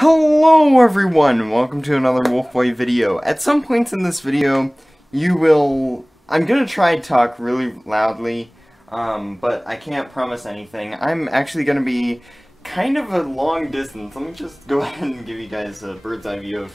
Hello everyone! Welcome to another Wolfboy video. At some points in this video, you will... I'm gonna try to talk really loudly, um, but I can't promise anything. I'm actually gonna be kind of a long distance. Let me just go ahead and give you guys a bird's eye view of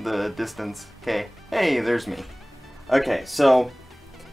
the distance. Okay, hey, there's me. Okay, so,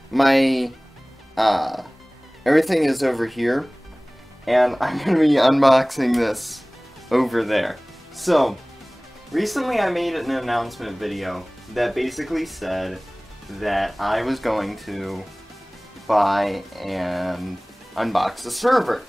my, uh, everything is over here, and I'm gonna be unboxing this over there. So, recently I made an announcement video that basically said that I was going to buy and unbox a server.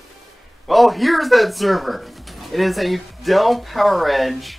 Well, here's that server. It is a Dell PowerEdge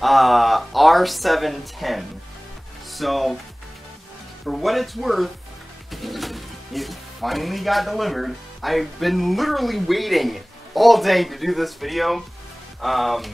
uh, R710. So, for what it's worth, it finally got delivered. I've been literally waiting all day to do this video. Um,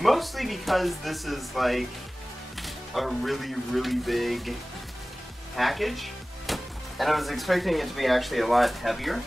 Mostly because this is like a really, really big package. And I was expecting it to be actually a lot heavier.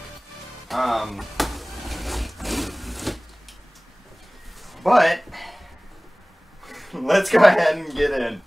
Um, but, let's go ahead and get in. I'm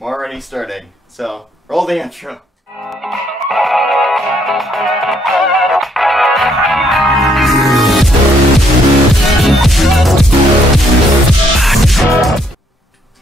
already starting. So, roll the intro.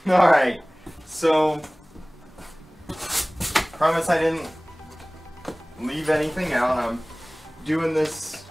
Alright, so promise I didn't leave anything out. I'm doing this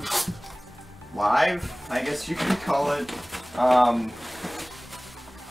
live, I guess you could call it. Um,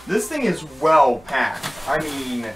this thing is well packed. I mean,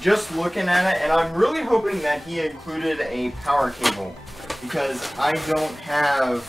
just looking at it, and I'm really hoping that he included a power cable because I don't have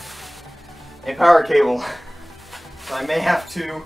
a power cable. So I may have to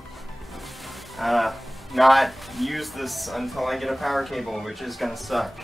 uh, not use this until I get a power cable, which is gonna suck.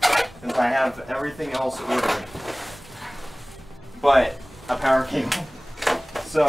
Because I have everything else ordered. But, a power cable. So,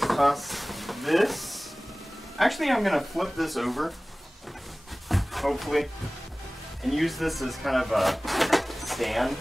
toss this. Actually, I'm gonna flip this over. Hopefully. And use this as kind of a stand.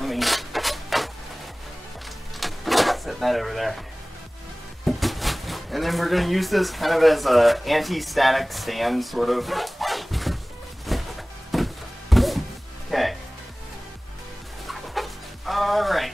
Let me set that over there. And then we're going to use this kind of as a anti-static stand, sort of. Okay. Alright.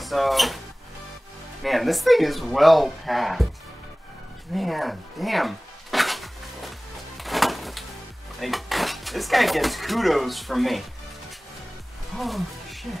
So, man, this thing is well packed. Man, damn. Like, this guy gets kudos from me. Oh, shit.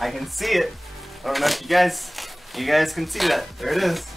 I can see it. I don't know if you guys, you guys can see that. There it is.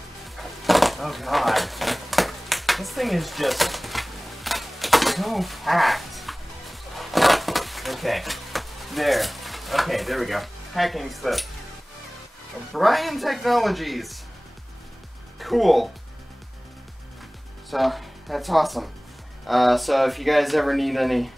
Oh god. This thing is just so packed. Okay. There. Okay, there we go. Packing stuff. Brian Technologies. Cool. So, that's awesome. Uh, so if you guys ever need any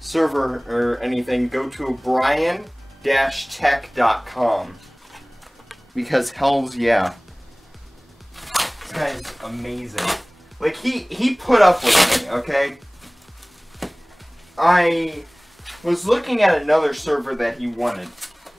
server or anything, go to Brian tech.com because hell's yeah. This guy is amazing. Like he he put up with me okay? I was looking at another server that he wanted.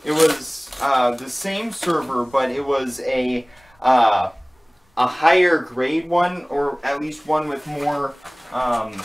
It was uh, the same server but it was a uh, a higher grade one or at least one with more um,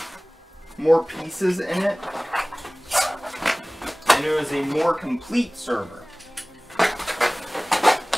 more pieces in it was a more complete server.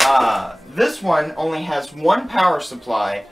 Uh, this one only has one power supply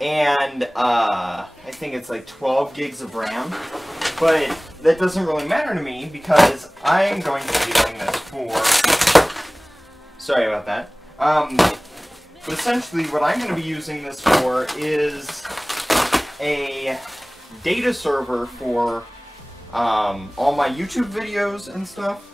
and uh, I think it's like 12 gigs of RAM. But that doesn't really matter to me because I'm going to be doing this for... Sorry about that. Um, but essentially what I'm going to be using this for is a data server for um, all my YouTube videos and stuff,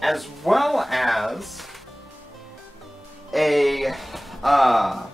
as well as a uh,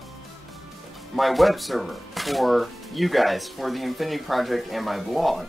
my web server for you guys, for the Infinity Project and my blog.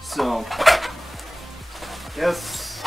So, yes,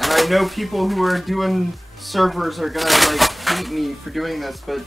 and I know people who are doing servers are gonna like hate me for doing this, but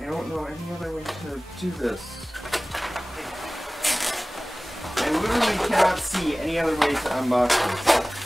I don't know any other way to do this. I literally cannot see any other way to unbox this.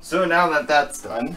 So now that that's done,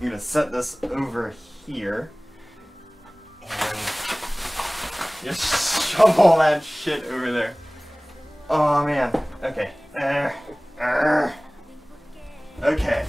I'm gonna set this over here just shove all that shit over there. Oh man. Okay. Uh, uh. Okay.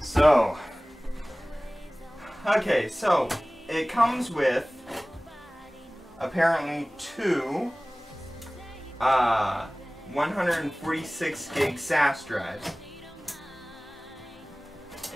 So. Okay, so it comes with apparently two uh 146 gig SAS drives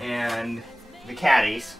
and the caddies,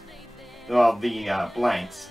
well, the uh, blanks.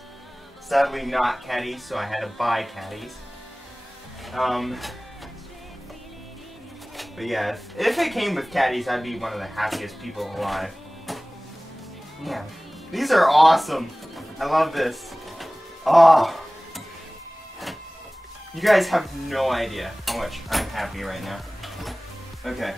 Sadly, not caddies, so I had to buy caddies. Um, but yeah, if, if it came with caddies, I'd be one of the happiest people alive. Man, these are awesome. I love this. Oh. You guys have no idea how much I'm happy right now. Okay.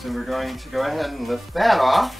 So we're going to go ahead and lift that off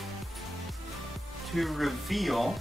to reveal.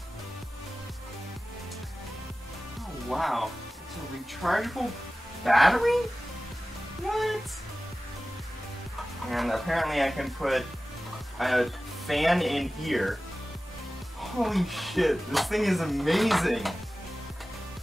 Wow, it's a rechargeable battery? What? And apparently I can put a fan in here. Holy shit, this thing is amazing.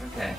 Okay.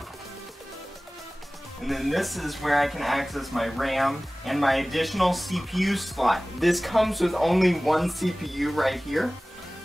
And then this is where I can access my RAM and my additional CPU slot. This comes with only one CPU right here,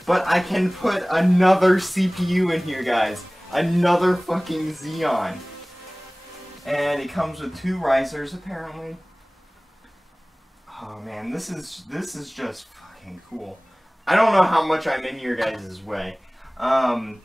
but I can put another CPU in here, guys. Another fucking Xeon. And it comes with two risers, apparently. Oh man, this is this is just fucking cool. I don't know how much I'm in your guys' way. Um,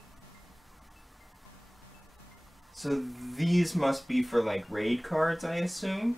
so these must be for like raid cards, I assume.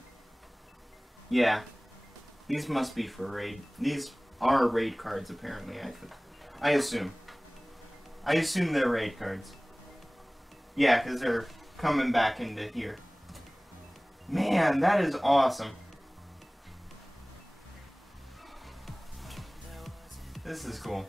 Yeah, these must be for raid. These are raid cards, apparently. I, I assume. I assume they're raid cards. Yeah, because they're coming back into here. Man, that is awesome. This is cool.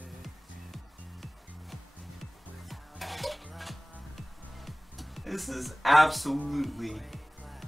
This is absolutely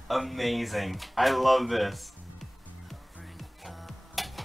amazing. I love this.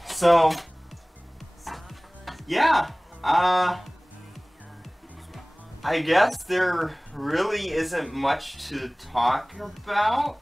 So, yeah, uh, I guess there really isn't much to talk about.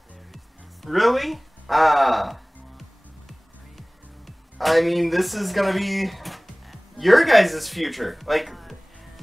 Really? Uh, I mean, this is gonna be your guys' future. Like,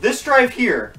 this drive here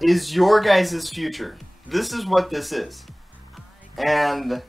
is your guys' future. This is what this is. And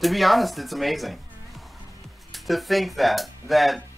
to be honest, it's amazing. To think that, that,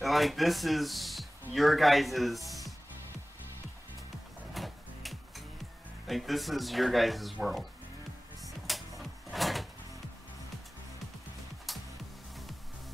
like, this is your guys' like, this is your guys' world.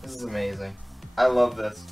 This is amazing. I love this.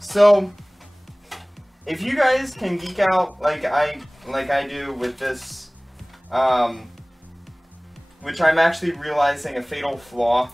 So, if you guys can geek out like I like I do with this, um, which I'm actually realizing a fatal flaw.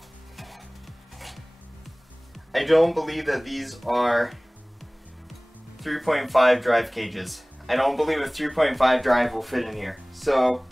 I don't believe that these are 3.5 drive cages. I don't believe a 3.5 drive will fit in here. So,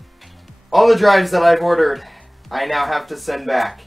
all the drives that I've ordered, I now have to send back.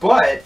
But,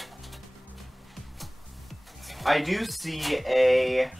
I do see a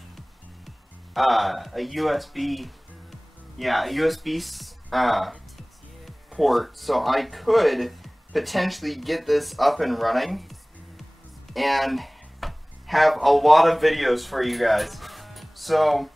uh, a USB, yeah, a USB uh, port, so I could potentially get this up and running and have a lot of videos for you guys. So,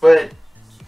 but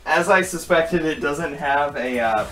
as I suspected, it doesn't have a uh,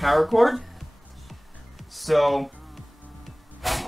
power cord. So,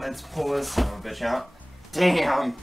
let's pull this bitch out. Damn!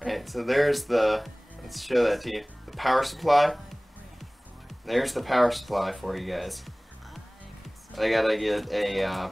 Okay, so there's the, let's show that to you. The power supply. There's the power supply for you guys. I gotta get a, uh,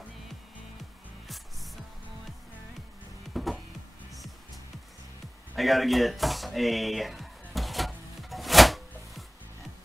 I gotta get a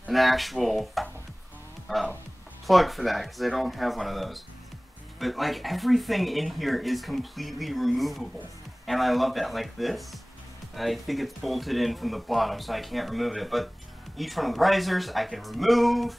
an actual uh, plug for that because I don't have one of those. But like everything in here is completely removable. And I love that. Like this, I think it's bolted in from the bottom so I can't remove it. But each one of the risers I can remove.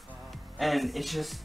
And it's just,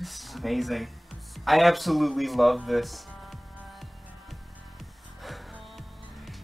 this is amazing. I absolutely love this.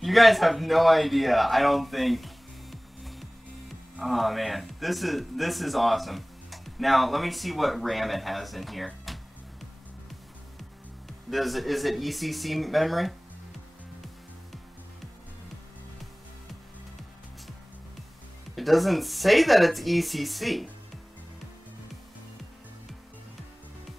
You guys have no idea, I don't think. Oh man, this is this is awesome. Now, let me see what RAM it has in here. Does is it ECC memory? It doesn't say that it's ECC.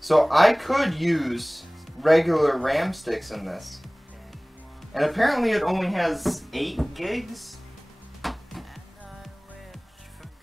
So I could use regular RAM sticks in this. And apparently it only has 8 gigs.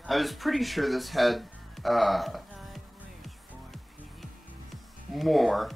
I was pretty sure this had uh, more.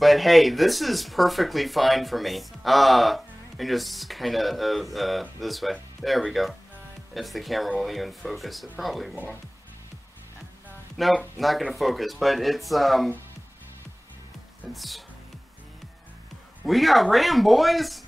But hey, this is perfectly fine for me. Uh, and just kind of uh, uh, this way. There we go. If the camera will even focus, it probably won't. No, not gonna focus, but it's, um, it's, we got RAM, boys!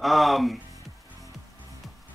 Um,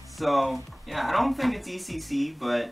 so, yeah, I don't think it's ECC, but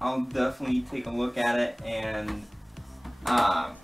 I'll definitely take a look at it, and, uh,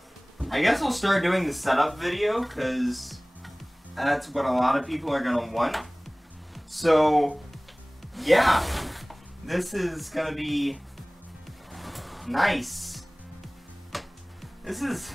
I guess I'll start doing the setup video, because that's what a lot of people are gonna want. So, yeah, this is gonna be Nice. This is...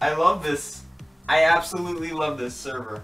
I love this. I absolutely love this server.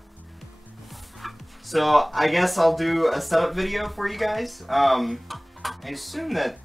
So, I guess I'll do a setup video for you guys. Um, I assume that...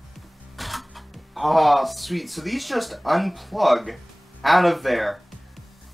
Ah, oh, sweet. So these just unplug out of there.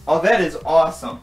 Oh, that is awesome.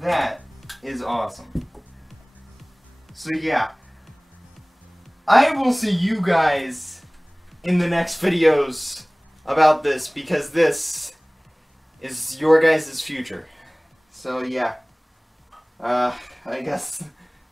That is awesome. So yeah, I will see you guys in the next videos about this because this is your guys' future. So yeah, uh, I guess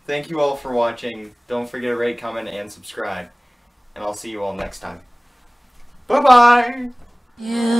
thank you all for watching. Don't forget to rate, comment, and subscribe. And I'll see you all next time. Bye-bye! Yeah.